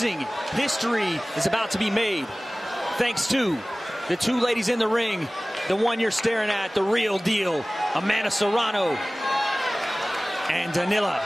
history is about to be made thanks to the two ladies in the ring. The one you're staring at, the real deal, Amanda Serrano and Danila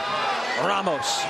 Ramos.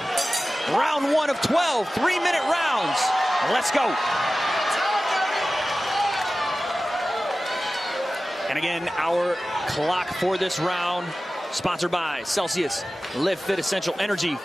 Round one of 12, three minute rounds. Let's go. And again, our clock for this round, sponsored by Celsius, Live Fit Essential Energy.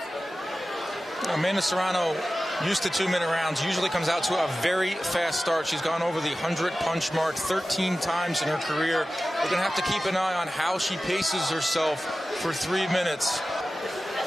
Amanda Serrano, used to two minute rounds, usually comes out to a very fast start. She's gone over the 100 punch mark 13 times in her career. We're going to have to keep an eye on how she paces herself for three minutes.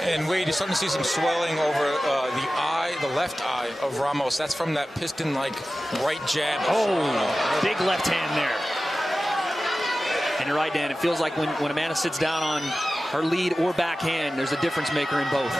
And Wade, you're starting to see some swelling over uh, the eye, the left eye of Ramos. That's from that piston like right jab. Oh, big left hand there. And you're right, Dan. It feels like when, when Amanda sits down on her lead or backhand, there's a difference maker in both.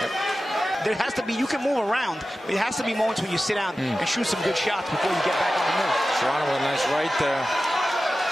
Yep. There has to be, you can move around, but it has to be moments when you sit down mm. and shoot some good shots before you get back on the move. Serrano with a nice right there.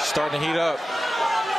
Starting to heat up.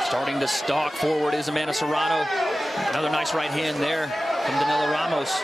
Starting to stalk forward is Amanda Serrano. Another nice right hand there from Danila Ramos,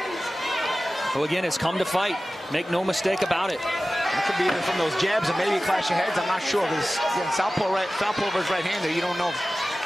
who again has come to fight. Make no mistake about it. It could be even from those jabs and maybe a clash of heads. I'm not sure because again, Southpaw right, Southpaw versus right-hander. You don't know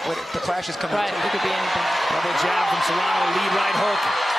what the clash is coming. Right, it could be anything. Double jab from Serrano, lead right hook.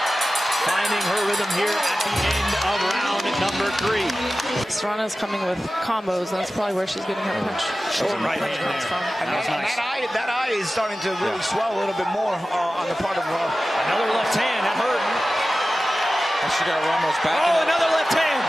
Finding her rhythm here at the end of round number three. Serrano's coming with combos. and That's probably where she's getting her punch. Short right hand there. From. And, that, nice. that, eye, that eye is starting to really yeah. swell a little bit more uh, on the part of. Uh, another left hand that hurt. And she got Ramos back. Oh, another left hand.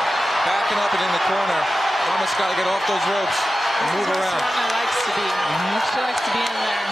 Backing up and in the corner. Ramos got to get off those ropes and move around. Serrano likes to be. Mm-hmm. She likes to be in there,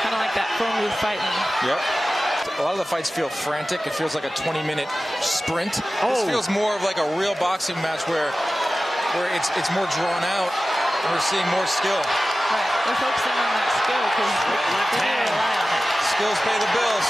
kind of like that phone booth fighting. Yep a lot of the fights feel frantic. It feels like a 20-minute sprint. Oh. This feels more of like a real boxing match where where it's it's more drawn out and we're seeing more skill. Right. We're focusing on that skill because left hand. rely on it. Skills pay the bills.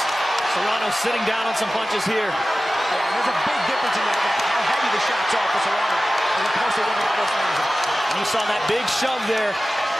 Serrano sitting down on some punches here. Yeah, there's a big difference in that, how heavy the shots are for Serrano as opposed to when Ramos And you saw that big shove there,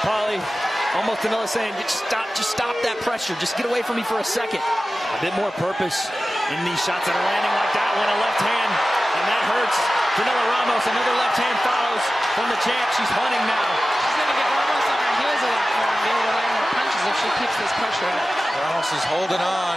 Paulie. Almost Danila saying, just stop, just stop that pressure. Just get away from me for a second. A bit more purpose in these shots that are landing like that one. A left hand, and that hurts. Danila Ramos, another left hand follows from the champ. She's hunting now. She's going to get Ramos on her heels a lot more and be able to land more punches if she keeps this pressure up. Ramos is holding on.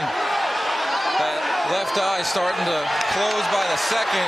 That left eye starting to close by the second.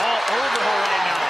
All over her right now.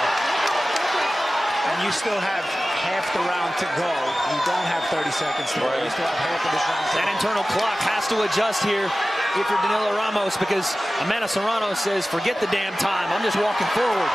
And you still have half the round to go. You don't have 30 seconds to go. You still have half of this round. That internal clock has to adjust here if you're Danila Ramos because Amanda Serrano says, forget the damn time. I'm just walking forward.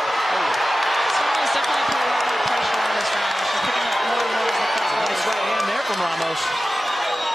Serrano's definitely put a lot more pressure on this round. She's picking up more and more as the Nice right hand there from Ramos.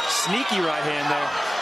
Sneaky right hand there.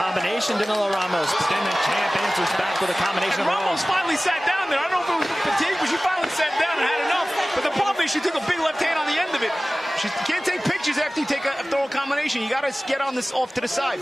Combination Danila Ramos. Then the champ answers back with a combination and of Ramos finally sat down there. I don't know if it was fatigue, but she finally sat down and had enough. But the problem is she took a big left hand on the end of it. She can't take pictures after you take a throw a combination. You got to get on this off to the side.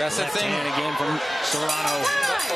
That's the thing. And again from Serrano.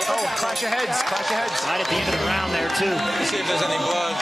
Oh, clash of heads, clash of heads. Right at the end of the round there, too. Let's see if there's any blood.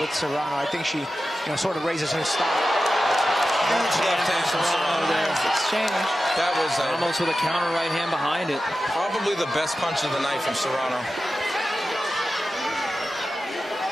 With Serrano, I think she, you know, sort of raises her stop. Huge left hand from Serrano there. Exchange. That was uh, almost with a counter right hand behind it. Probably the best punch of the night from Serrano.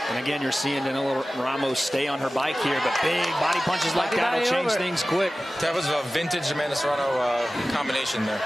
And again, you're seeing Danila Ramos stay on her bike here, but big body punches like that will change over. things quick. That was a vintage Amanda Serrano uh, combination there.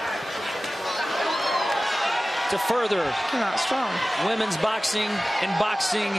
To further not strong. women's boxing and boxing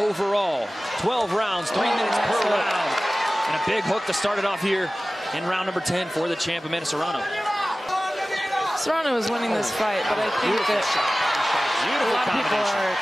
overall. 12 rounds, three oh, minutes per round. And a big hook to start it off here in round number 10 for the champ, Amanda Serrano. Serrano is winning this fight, but I think that a lot of people are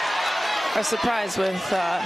are surprised with uh,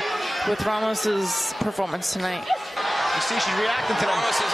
with Ramos's performance tonight. You see, she's reacting to them. Ramos is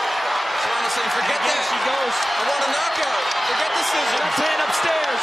Serrano saying, "Forget Again, that." She goes. I want a knockout. Forget the scissors. Left hand upstairs.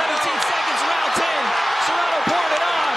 17 seconds, round 10. Serrano pouring it on.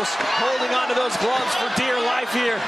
Canelo Ramos holding onto those gloves for dear life here.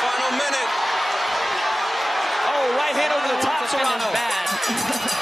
Final minute. Oh, right hand over the top, Serrano. Bad.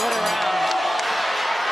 What a round.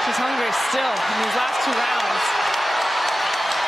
She's hungry still in these last two rounds.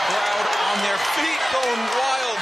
Crowd on their feet going wild.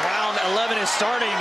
Round 11 is starting.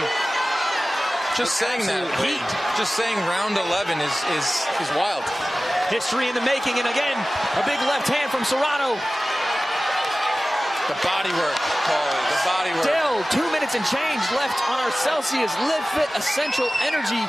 Just saying that. Heat. Just saying round 11 is, is, is wild. History in the making, and again, a big left hand from Serrano. The body work, Paulie. The body work. Still, two minutes and change left on our Celsius Live Fit Essential Energy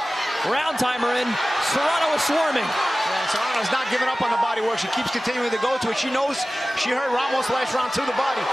round timer in. Serrano is swarming. Yeah, Serrano's not giving up on the body work. She keeps continuing to go to it. She knows she heard Ramos last round to the body.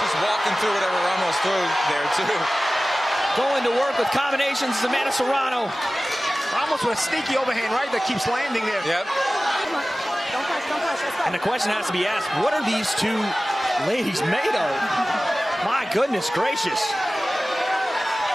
Just walking through whatever Ramos threw there, too. Going to work with combinations, is Amanda Serrano. Ramos with a sneaky overhand right that keeps landing there. Yep. Don't push, don't push. And the question has to be asked, what are these two ladies made of? My goodness gracious.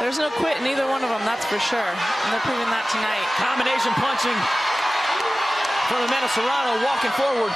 There's no quit in either one of them, that's for sure. And they're proving that tonight. Combination punching from Amanda Serrano walking forward.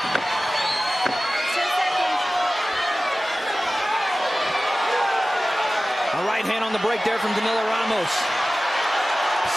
A right hand on the break there from Danila Ramos.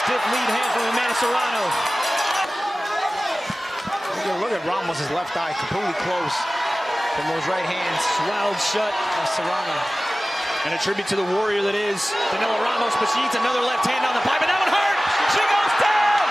Stiff lead hand from Amanda Serrano. Look at Ramos' left eye completely closed from those right hands Swelled shut. of Serrano. And a tribute to the warrior that is Danila Ramos, but she eats another left hand on the pipe, and that one hurt! She goes down!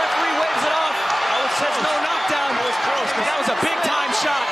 Referee waves it off. That was says no knockdown. That was close. That was a big time shot.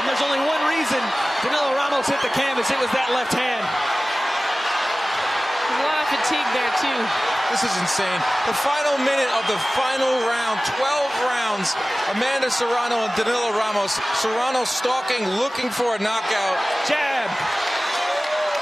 And there's only one reason Danila Ramos hit the canvas. It was that left hand. There's a lot of fatigue there, too. This is insane. The final minute of the final round, 12 rounds. Amanda Serrano and Danila Ramos. Serrano stalking, looking for a knockout. Jab.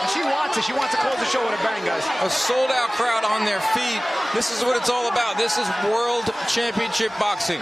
And she wants it. She wants to close the show with a bang, guys. A sold out crowd on their feet. This is what it's all about. This is World Championship Boxing.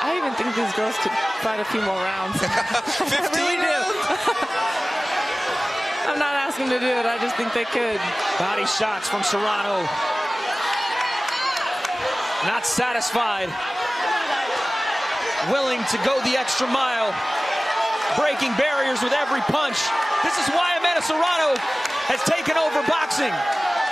I even think these girls could fight a few more rounds. 15 really do. rounds. To do it, I just think they could. Body shots from Serrano. Not satisfied. Willing to go the extra mile. Breaking barriers with every punch. This is why Amanda Serrano has taken over boxing.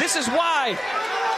This is why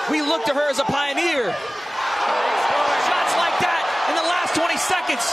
we look to her as a pioneer. Shots like that in the last 20 seconds.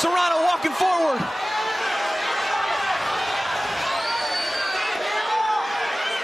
Serrano walking forward.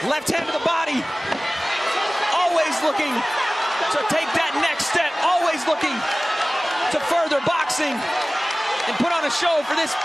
Left hand to the body. Always looking to take that next step. Always looking to further boxing and put on a show for this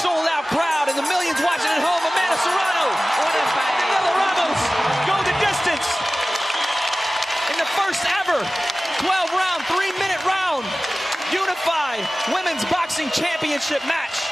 sold out crowd and the millions watching at home. Amanda Serrano. What Ramos go the distance in the first ever 12 round, three minute round unified women's boxing championship match.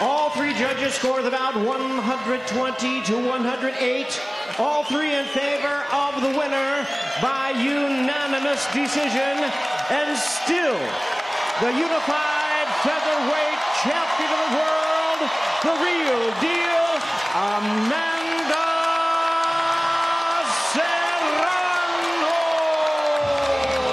All three judges scored about 120 to 108. All three in favor of the winner by unanimous decision. And still, the unified featherweight champion of the world, the real deal, Amanda